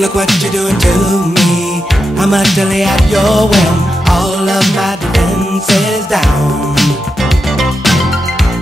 Look what you're doing to me. I'm utterly at your whim. All of my defenses down.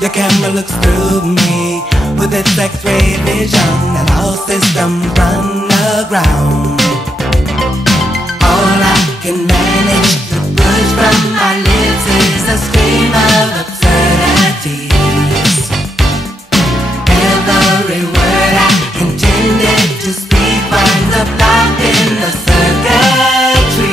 Your camera looks through me with its X-ray vision, and all systems run aground. All I can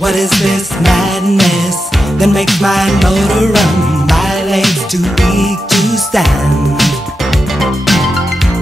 What is this madness that makes my motor run? My legs too weak to stand.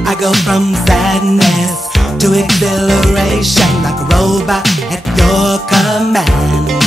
I go from sadness to exhilaration like a robot at your command.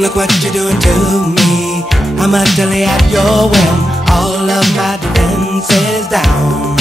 Look what you're doing to me. I'm utterly at your whim. All of my defenses down.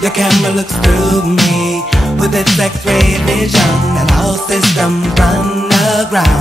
Your camera looks through me with its X-ray vision, and all systems run aground.